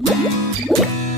you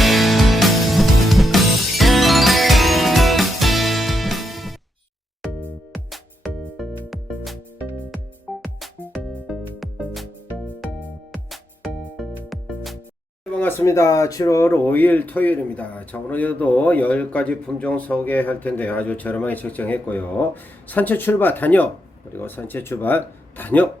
반갑습니다. 7월 5일 토요일입니다. 자, 오늘도 10가지 품종 소개할 텐데 아주 저렴하게 책정했고요. 산채 출발 단역, 그리고 산채 출발 단역,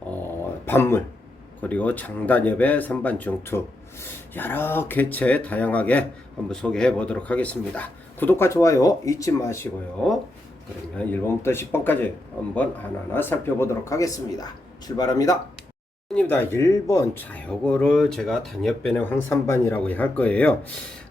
어, 반물, 그리고 장단엽의 산반 중투. 여러 개체 다양하게 한번 소개해 보도록 하겠습니다. 구독과 좋아요 잊지 마시고요. 그러면 1번부터 10번까지 한번 하나하나 살펴보도록 하겠습니다. 출발합니다. 입니다. 1번. 자, 요거를 제가 단엽변의 황산반이라고 할 거예요.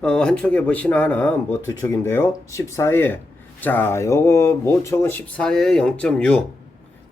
어, 한쪽에 보시나 하나, 뭐 두 촉인데요. 14에. 자, 요거 모촉은 14에 0.6.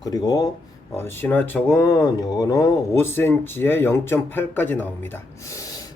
그리고 어, 신화촉은 요거는 5cm에 0.8까지 나옵니다.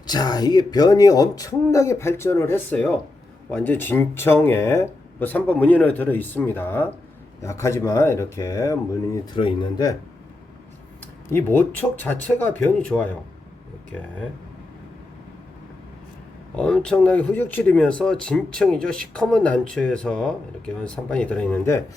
자, 이게 변이 엄청나게 발전을 했어요. 완전 진청에 뭐 3번 문인에 들어 있습니다. 약하지만 이렇게 문인이 들어 있는데 이 모촉 자체가 변이 좋아요. 이렇게 엄청나게 후적질이면서 진청이죠. 시커먼 난초에서 이렇게 산반이 들어있는데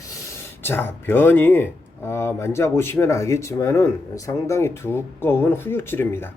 자 변이 아, 만져보시면 알겠지만은 상당히 두꺼운 후육질입니다.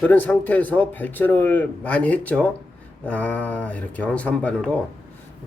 그런 상태에서 발전을 많이 했죠. 아 이렇게 황산반으로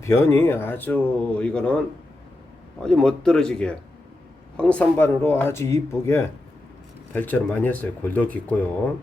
변이 아주 이거는 아주 멋들어지게 황산반으로 아주 이쁘게 발전을 많이 했어요. 골도 깊고요.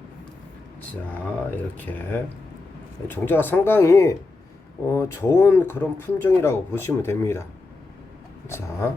자, 이렇게 종자가 상당히 어, 좋은 그런 품종이라고 보시면 됩니다. 자,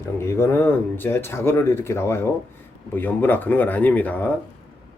이런 게 이거는 이제 작은을 이렇게 나와요. 뭐 연부나 그런 건 아닙니다.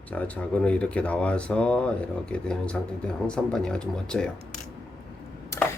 자, 작은을 이렇게 나와서 이렇게 되는 상태인데 황산반이 아주 멋져요.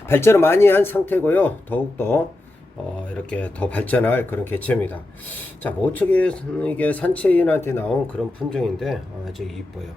발전을 많이 한 상태고요. 더욱더 어, 이렇게 더 발전할 그런 개체입니다. 자, 모측에 이게 산채인한테 나온 그런 품종인데 아주 이뻐요.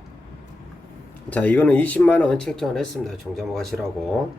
자, 이거는 20만 원 책정을 했습니다. 종자목 하시라고.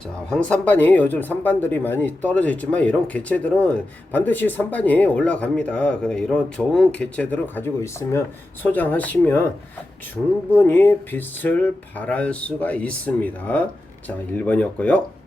자, 황산반이 요즘 산반들이 많이 떨어져 있지만 이런 개체들은 반드시 산반이 올라갑니다. 그냥 이런 좋은 개체들을 가지고 있으면 소장하시면 충분히 빛을 발할 수가 있습니다. 자, 1번이었고요.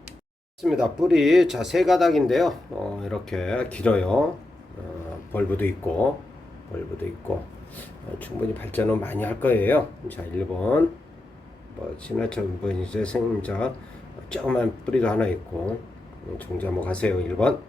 습니다 뿌리 자세 가닥인데요. 어, 이렇게 길어요. 어, 벌브도 있고 벌브도 있고 어, 충분히 발전은 많이 할 거예요. 자 1번 뭐뭐 이제 생자 조그만 뿌리도 하나 있고 어, 종자목 하세요 1번.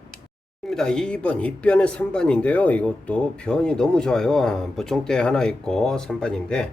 입니다. 2번 입변의 3반인데요. 이것도 변이 너무 좋아요. 보총대 하나 있고 3반인데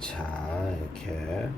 자 이렇게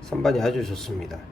3반이 아주 좋습니다.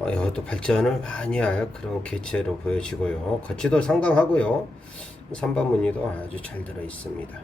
어, 이것도 발전을 많이 할 그런 개체로 보여지고요. 거치도 상당하고요. 3번 무늬도 아주 잘 들어 있습니다.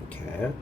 이렇게.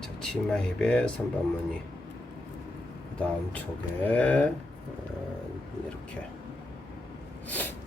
자, 치마입에 3번 무늬. 그 다음 촉에, 어, 이렇게.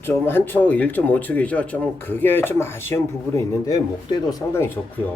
좀 한촉 1.5촉이죠. 좀 그게 좀 아쉬운 부분이 있는데, 목대도 상당히 좋고요.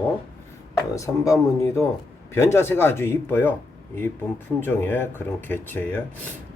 어, 3번 무늬도 변 자세가 아주 이뻐요. 이쁜 품종의 그런 개체의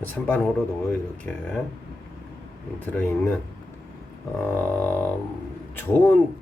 산반호로도 이렇게 들어있는 어, 좋은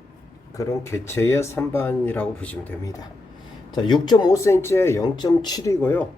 그런 개체의 산반이라고 보시면 됩니다. 자, 6.5cm에 0.7이고요.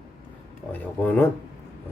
어, 요거는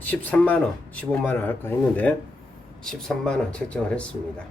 13만원, 15만원 할까 했는데 13만원 책정을 했습니다.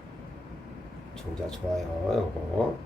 종자 좋아요. 요거.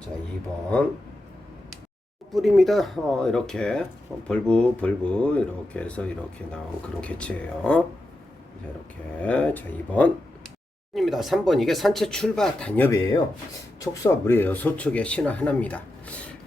자, 2번. 뿌립니다. 어, 이렇게 벌브 벌브 이렇게 해서 이렇게 나온 그런 개체예요. 자, 이렇게 자 2번 입니다. 3번 이게 산채 출발 단엽이에요. 촉수와 물이에요. 소축의 신화 하나입니다.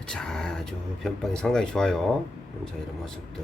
자 아주 변방이 상당히 좋아요. 자 이런 모습들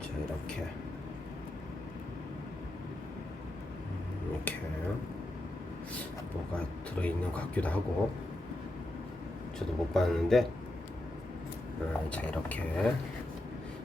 자 이렇게 음, 이렇게 뭐가 들어있는 것 같기도 하고 저도 못 봤는데 어, 자 이렇게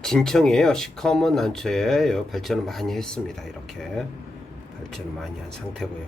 진청이에요 시커먼 난초에 요 발전을 많이 했습니다 이렇게 발전을 많이 한 상태고요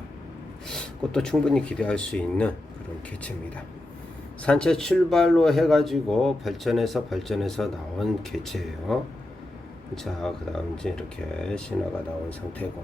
꽃도 충분히 기대할 수 있는 그런 개체입니다 산채 출발로 해가지고 발전해서 발전해서 나온 개체예요. 자, 그 다음 이제 이렇게 신화가 나온 상태고.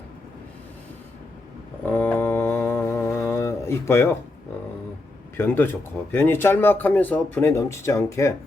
어, 이뻐요. 어, 변도 좋고. 변이 짤막하면서 분에 넘치지 않게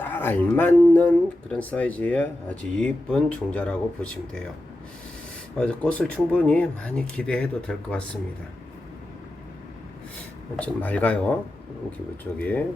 딱 알맞는 그런 사이즈의 아주 이쁜 종자라고 보시면 돼요. 그래서 꽃을 충분히 많이 기대해도 될 것 같습니다. 좀 맑아요. 기부 쪽이 이렇게.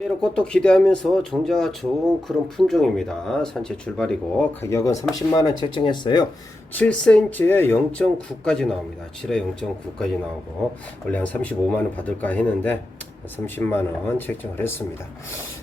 이런 꽃도 기대하면서 종자가 좋은 그런 품종입니다. 산채 출발이고 가격은 30만 원 책정했어요. 7cm에 0.9까지 나옵니다. 7에 0.9까지 나오고 원래 한 35만 원 받을까 했는데 30만 원 책정을 했습니다.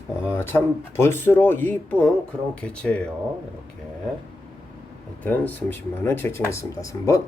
어, 참 볼수록 이쁜 그런 개체예요. 이렇게 하여튼 30만 원 책정했습니다. 3번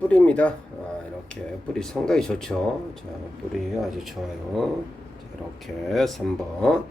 뿌리입니다. 아, 이렇게 뿌리 상당히 좋죠. 자, 뿌리 아주 좋아요. 자, 이렇게 3번.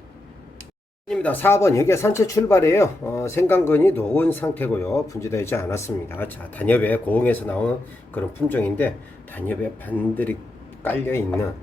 입니다. 4번 여기 산채 출발이에요. 어, 생강근이 녹은 상태고요. 분지되지 않았습니다. 자, 단엽에 고흥에서 나온 그런 품종인데 단엽에 반들이 깔려 있는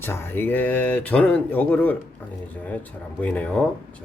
자, 이게 저는 요거를 아니 이제 잘 안 보이네요. 자.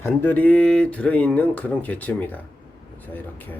반들이 들어 있는 그런 개체입니다. 자, 이렇게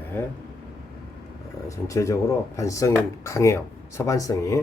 어, 전체적으로 반성이 강해요. 서반성이.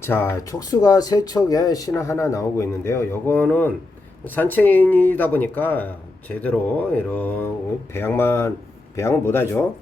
자, 촉수가 세 촉에 신화 하나 나오고 있는데요. 요거는 산채인이다 보니까 제대로 이런 배양만 배양은 못하죠.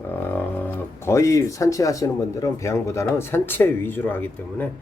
어, 거의 산채하시는 분들은 배양보다는 산채 위주로 하기 때문에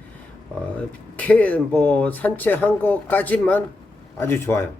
어, 캐, 뭐 산채한 것까지만 아주 좋아요.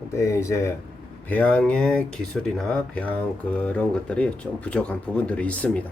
근데 이제 배양의 기술이나 배양 그런 것들이 좀 부족한 부분들이 있습니다.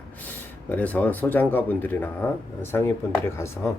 그래서 소장가 분들이나 상인 분들이 가서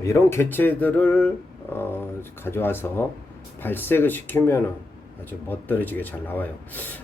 이런 개체들을 어, 가져와서 발색을 시키면은 아주 멋들어지게 잘 나와요.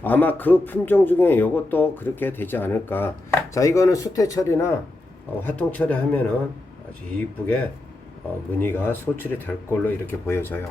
아마 그 품종 중에 이것도 그렇게 되지 않을까. 자, 이거는 수태 처리나 어, 화통 처리하면은 아주 이쁘게 어, 무늬가 소출이 될 걸로 이렇게 보여져요.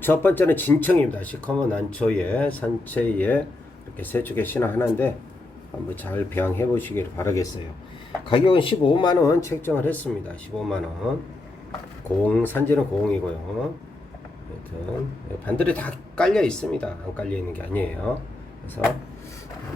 첫 번째는 진청입니다. 시커먼 난초에 산채에 이렇게 세 쪽에 신화 하나인데 한번 잘 배양해 보시길 바라겠어요. 가격은 15만 원 책정을 했습니다. 15만 원. 공 산지는 공이고요. 하여튼 반들이 다 깔려 있습니다. 안 깔려 있는 게 아니에요. 그래서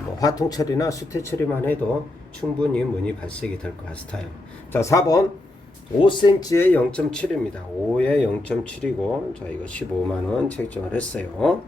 뭐 화통 처리나 수태 처리만 해도 충분히 무늬 발색이 될 것 같아요. 자, 4번 5cm에 0.7입니다. 5에 0.7이고 자, 이거 15만 원 책정을 했어요.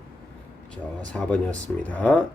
자, 4번이었습니다.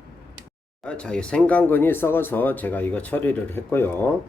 자, 이 생강근이 썩어서 제가 이거 처리를 했고요. 어,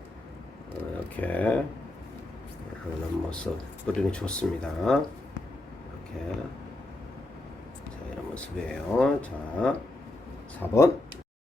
이렇게 이런 모습 뿌리는 좋습니다. 이렇게 자, 이런 모습이에요. 자, 4번.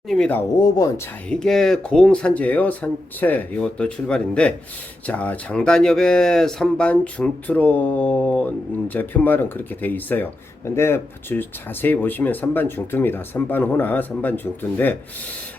입니다. 5번. 자, 이게 고흥산지예요. 산채. 이것도 출발인데 자, 장단엽의 선반 중투로 이제 편말은 그렇게 돼 있어요. 근데 주, 자세히 보시면 선반 중투입니다. 선반 호나 선반 중투인데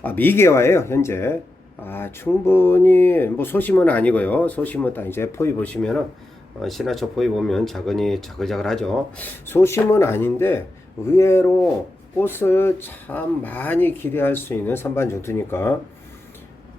아, 미개화예요, 현재. 아, 충분히 뭐 소심은 아니고요. 소심은 딱 이제 포위 보시면은 어, 신화초 포위 보면 자근이 자글자글하죠. 소심은 아닌데 의외로 꽃을 참 많이 기대할 수 있는 선반 중투니까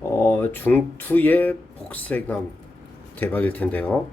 어, 중투의 복색남 대박일 텐데요.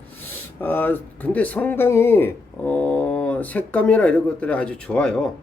아, 근데 상당히 어, 색감이나 이런 것들이 아주 좋아요.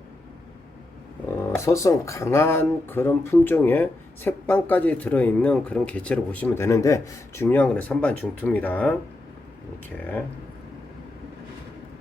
어, 서성 강한 그런 품종의 색방까지 들어있는 그런 개체로 보시면 되는데 중요한 거는 선반 중투입니다. 이렇게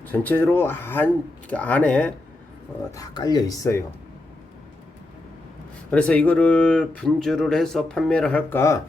전체적으로 안, 안에 어, 다 깔려 있어요. 그래서 이거를 분주를 해서 판매를 할까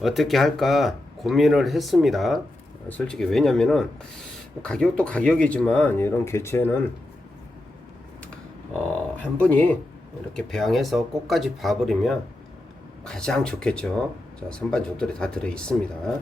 어떻게 할까 고민을 했습니다. 어, 솔직히 왜냐면은 가격도 가격이지만 이런 개체는 어, 한 분이 이렇게 배양해서 꽃까지 봐버리면 가장 좋겠죠. 자, 선반 정도이 다 들어 있습니다.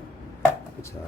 자,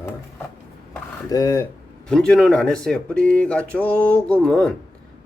근데 분주는 안 했어요. 뿌리가 조금은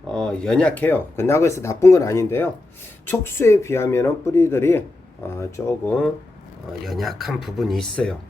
어, 연약해요. 끝나고 해서 나쁜 건 아닌데요. 촉수에 비하면 뿌리들이 어, 조금 어, 연약한 부분이 있어요.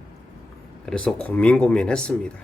그래서 고민 고민했습니다.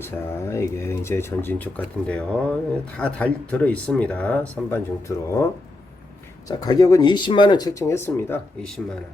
자, 이게 이제 전진 쪽 같은데요. 다 달 들어 있습니다. 선반 중투로. 자, 가격은 20만원 책정했습니다. 20만원.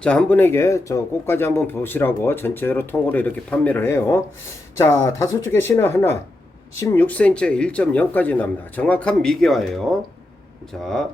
자, 한 분에게 저 꽃까지 한번 보시라고 전체로 통으로 이렇게 판매를 해요. 자, 다섯 쪽에 신화 하나, 16cm 1.0까지 납니다. 정확한 미개화예요. 자,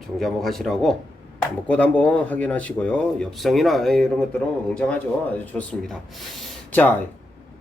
종자목 하시라고 한번 꽃 한번 확인하시고요. 엽성이나 이런 것들은 웅장하죠. 아주 좋습니다. 자,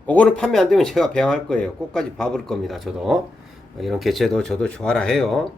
요거는 판매 안 되면 제가 배양할 거예요. 꽃까지 봐볼 겁니다. 저도 이런 개체도 저도 좋아라 해요.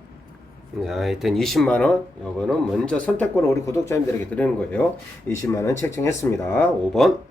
자, 하여튼 20만원, 요거는 먼저 선택권을 우리 구독자님들에게 드리는 거예요. 20만원 책정했습니다. 5번.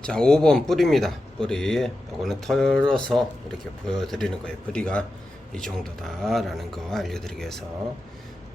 자, 5번 뿌리입니다. 뿌리. 요거는 털어서 이렇게 보여드리는 거예요. 뿌리가 이 정도다 라는 거 알려드리기 위해서.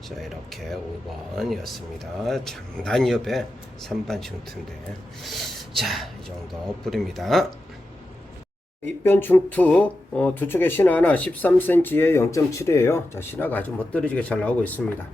자, 이렇게 5번이었습니다. 장단엽에 3반 중투인데. 자, 이 정도 뿌립니다. 입변 중투 어, 두 쪽에 신화 하나 13cm에 0.7이에요. 자 신화가 아주 멋들어지게 잘 나오고 있습니다.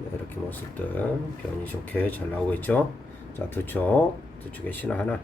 네, 이렇게 모습들 변이 좋게 잘 나오고 있죠. 자 두 쪽, 두 쪽에 신화 하나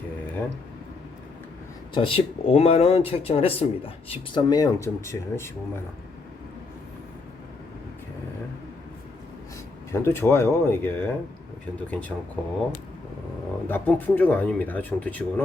이렇게 자 15만 원 책정을 했습니다. 13에 0.7 15만 원. 이렇게 변도 좋아요 이게 변도 괜찮고 어, 나쁜 품종은 아닙니다. 중투치고는.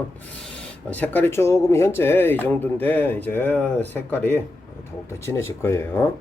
어, 색깔이 조금 현재 이 정도인데 이제 색깔이 더욱더 진해질 거예요.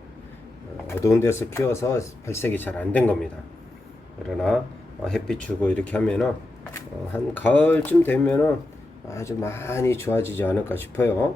어, 어두운 데서 키워서 발색이 잘 안 된 겁니다. 그러나 어, 햇빛 주고 이렇게 하면은 어, 한 가을쯤 되면은 아주 많이 좋아지지 않을까 싶어요.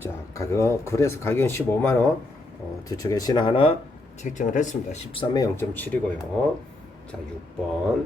자 가격 그래서 가격은 15만 원. 어, 두 쪽에 신화 하나 책정을 했습니다. 13에 0.7이고요. 자 6번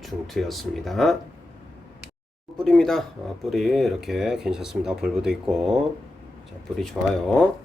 중투였습니다. 뿌리입니다. 아, 뿌리 이렇게 괜찮습니다. 볼보도 있고. 자 뿌리 좋아요.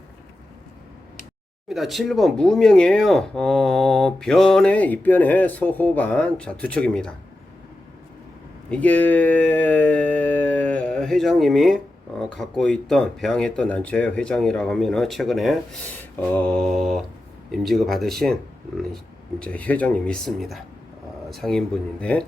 7번 무명이에요. 어, 변에 입변에 소호반. 자 두 척입니다. 이게 회장님이 어, 갖고 있던 배양했던 난초의 회장이라고 하면은 최근에 어, 임직을 받으신 음, 이제 회장님이 있습니다. 어, 상인분인데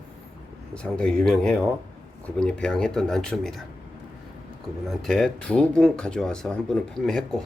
상당히 유명해요. 그분이 배양했던 난초입니다. 그분한테 두 분 가져와서 한 분은 판매했고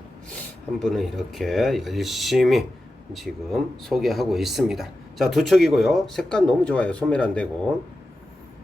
한 분은 이렇게 열심히 지금 소개하고 있습니다. 자, 두 척이고요. 색감 너무 좋아요. 소멸 안 되고.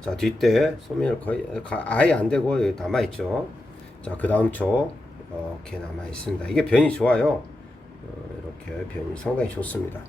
자, 뒷대 소멸 거의 가- 아예 안 되고 남아 있죠. 자, 그 다음 초 이렇게 남아 있습니다. 이게 변이 좋아요. 어, 이렇게 변이 상당히 좋습니다.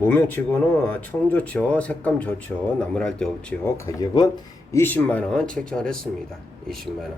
모명치고는 청 좋죠. 색감 좋죠. 나무랄 데 없지요. 가격은 20만원 책정을 했습니다. 20만원.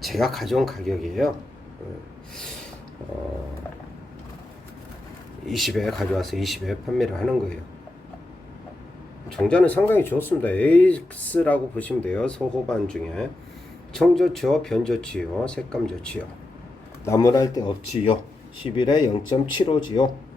제가 가져온 가격이에요. 어, 20에 가져와서 20에 판매를 하는 거예요. 종자는 상당히 좋습니다. 에이스라고 보시면 돼요. 소호반 중에. 청 좋지요. 변 좋지요. 색감 좋지요. 나무랄 데 없지요. 11에 0.75지요.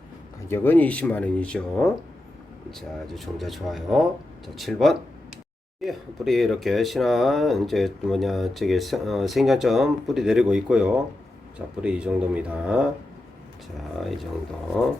가격은 20만원이죠. 자, 아주 종자 좋아요. 자, 7번. 예, 뿌리 이렇게 신화 이제 뭐냐 저기 생- 어, 생장점 뿌리 내리고 있고요. 자 뿌리 이 정도입니다. 자 이 정도.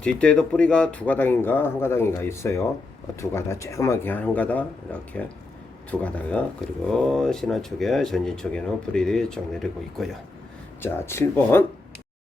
뒷대에도 뿌리가 두 가닥인가 한 가닥인가 있어요. 어, 두 가닥 조그맣게 한 가닥 이렇게 두 가닥 그리고 신화 쪽에 전진 쪽에는 뿌리들이 쭉 내리고 있고요. 자 7번.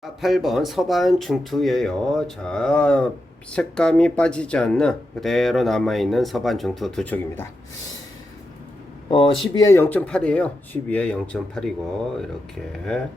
8번 서반 중투예요. 자 색감이 빠지지 않는 그대로 남아있는 서반 중투 두 촉입니다. 어 12에 0.8이에요. 12에 0.8이고 이렇게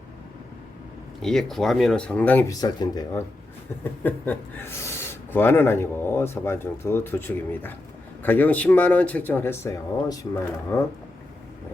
이게 구하면은 상당히 비쌀 텐데요. 구하는 아니고 서반 중투 두 촉입니다. 가격은 10만 원 책정을 했어요. 10만 원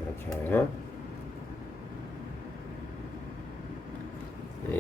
이렇게.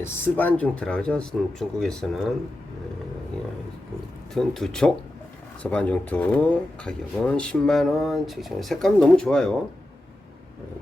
스반중트라고 하죠. 음, 중국에서는 튼두 촉, 서반중투 가격은 10만원 책정 색감 너무 좋아요.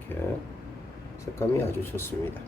이렇게 색감이 아주 좋습니다.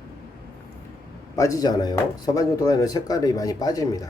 빠지지 않아요. 서반중투가 있는 색깔이 많이 빠집니다.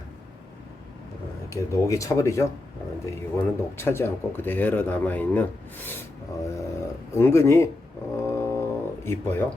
어, 이렇게 녹이 차버리죠. 어, 근데 이거는 녹 차지 않고 그대로 남아있는 어, 은근히 어, 이뻐요.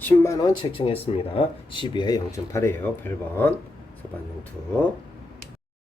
10만원 책정했습니다. 12에 0.8이에요. 8번 서반 용투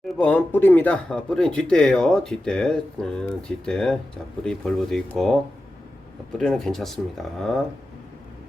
8번 뿌리입니다. 아, 뿌리는 뒷대예요. 뒷대 음, 뒷대 자 뿌리 벌보도 있고 아, 뿌리는 괜찮습니다.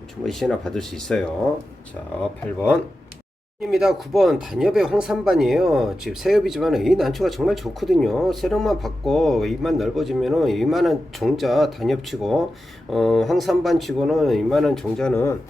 충분히 시나 받을 수 있어요. 자 8번 입니다. 9번 단엽의 황산반이에요. 지금 새엽이지만 이 난초가 정말 좋거든요. 세력만 받고 입만 넓어지면은 이만한 종자 단엽치고 어, 황산반치고는 이만한 종자는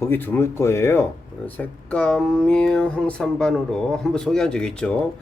보기 드물 거예요. 어, 색감이 황산반으로 한번 소개한 적 있죠.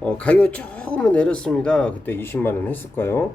어, 가격 조금은 내렸습니다. 그때 20만 원 했을까요?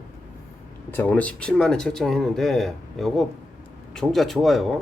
자 오늘 17만 원 책정했는데 요거 종자 좋아요.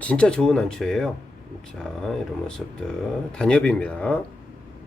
진짜 좋은 난초예요. 자, 이런 모습들. 단엽입니다.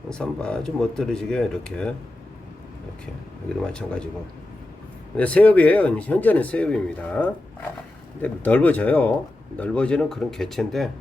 삼바 아주 멋들어지게 이렇게, 이렇게. 여기도 마찬가지고. 근데 새엽이에요. 현재는 새엽입니다. 근데 넓어져요. 넓어지는 그런 개체인데,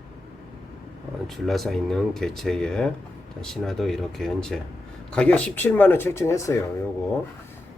어, 줄라서 있는 개체에, 자, 신화도 이렇게 현재. 가격 17만원 책정했어요. 요거.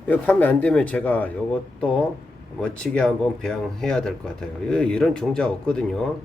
이거 판매 안 되면 제가 요것도 멋지게 한번 배양해야 될 것 같아요. 이- 이런 종자 없거든요.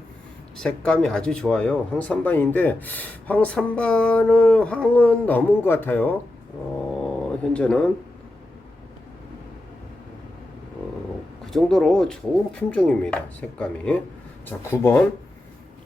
색감이 아주 좋아요. 황산반인데 황산반은 황은 넘은 것 같아요. 어, 현재는 어, 그 정도로 좋은 품종입니다. 색감이. 자, 9번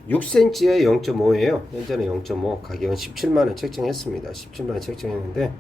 6cm에 0.5예요. 현재는 0.5. 가격은 17만 원 책정했습니다. 17만 원 책정했는데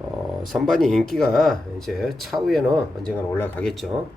어, 선반이 인기가 이제 차후에는 언젠가 올라가겠죠.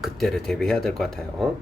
그때를 대비해야 될 것 같아요.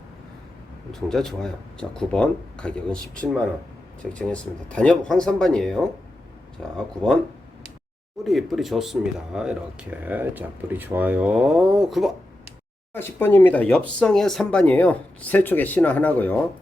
종자 좋아요. 자, 9번 가격은 17만원 책정했습니다. 단엽 황산반이에요. 자, 9번 뿌리 뿌리 좋습니다. 이렇게 자, 뿌리 좋아요. 9번 10번입니다. 엽성의 3반이에요. 세 쪽에 신화 하나고요.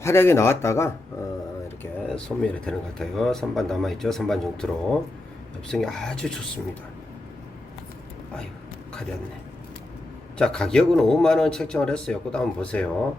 활약이 나왔다가 어, 이렇게 소멸이 되는 것 같아요. 3반 남아있죠. 3반 정도로 엽성이 아주 좋습니다. 아유 가렸네. 자 가격은 5만원 책정을 했어요. 그 다음 보세요.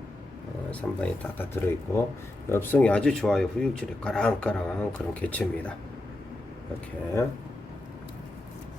어, 3반이 딱딱 들어있고 엽성이 아주 좋아요. 후육질이 까랑까랑한 그런 개체입니다. 이렇게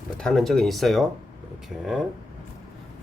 뭐 타는 적은 있어요. 이렇게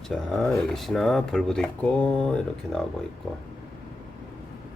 자 여기 신화 벌브도 있고 이렇게 나오고 있고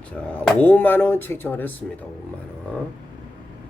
자 5만원 책정을 했습니다. 5만원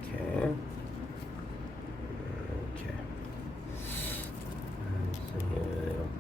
이렇게 이렇게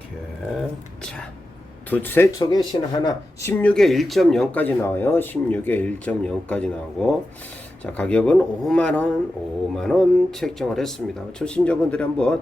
이렇게 자 두세 촉의 신 하나 16에 1.0까지 나와요. 16에 1.0까지 나오고. 자 가격은 5만원 5만원 책정을 했습니다. 초신자분들이 한번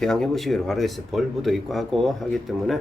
배양해 보시기를 바라겠어요. 벌브도 있고 하고 하기 때문에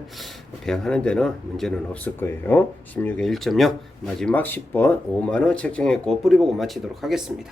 배양하는 데는 문제는 없을 거예요. 16에 1.0 마지막 10번 5만원 책정했고 뿌리 보고 마치도록 하겠습니다.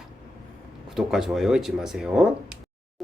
구독과 좋아요 잊지 마세요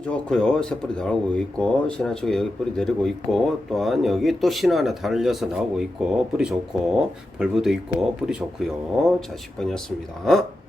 좋고요. 새뿌리 나오고 있고 신화 쪽에 여기 뿌리 내리고 있고 또한 여기 또 신화 하나 달려서 나오고 있고 뿌리 좋고 벌브도 있고 뿌리 좋고요. 자 10번이었습니다.